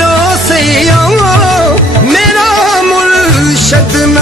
रो मेरा मुर्शद मुरशद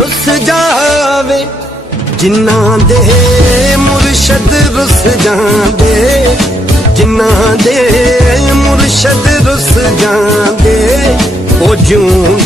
रुस जावे जिन्ना दे मुर्शद रुस जा जूं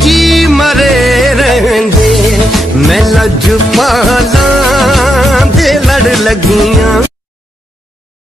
जी मरे रहंदे मे लू पाल लड़ लगियां